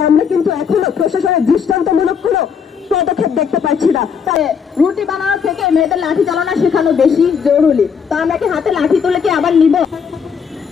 আমরা কিন্তু এখনও প্রশাসনের দৃষ্টান্তমূলক কোনো পদক্ষেপ দেখতে পাচ্ছি না। তাই রুটি বানানো থেকে মেয়েদের লাঠি চালানো শেখানো বেশি জরুরি। তো আমরা কি হাতে লাঠি তুলে কি আবার নিব?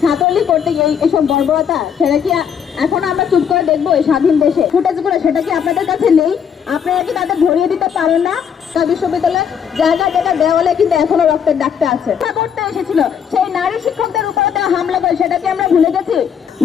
ছাত্রলী করতে গিয়ে এই- এসব বর্বরতা সেটা কি এখন আমরা চুপ করে দেখব এই স্বাধীন দেশে? ফুটেজ করে সেটা কি আপনাদের কাছে নেই? আপনারা কি তাদের ধরিয়ে দিতে পারেন না? তা বিশ্ববিদ্যালয়ে জায়গা জায়গা দেওয়ালে কিন্তু এখনও রক্তের ডাকতে আছে। করতে এসেছিল সেই নারী শিক্ষকদের উপরে হামলা করে সেটা কি আমরা ভুলে গেছি?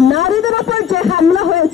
নারীদের উপর যে হামলা হয়েছে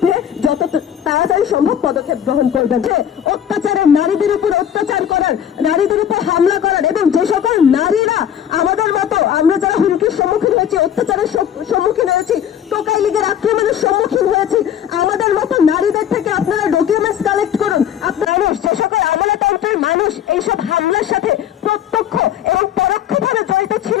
বিরুদ্ধে যত তাড়াতাড়ি সম্ভব পদক্ষেপ গ্রহণ করবেন। যে অত্যাচারের নারীদের উপর অত্যাচার করার, নারীদের উপর হামলা করার এবং যে সকল নারীরা আমাদের মতো, আমরা যারা হুমকির সম্মুখীন হয়েছি, অত্যাচারের সম্মুখীন হয়েছি, টোকাই লীগের আক্রমণের সম্মুখীন হয়েছি, আমাদের মতো নারীদের থেকে আপনারা ডকুমেন্টস কালেক্ট করুন। আপনার যে সকল আমলাতন্ত্রের মানুষ, এইসব হামলার সাথে প্রত্যক্ষ এবং পরোক্ষভাবে জড়িত ছিল,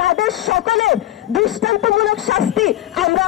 তাদের সকলের দৃষ্টান্তমূলক শাস্তি আমরা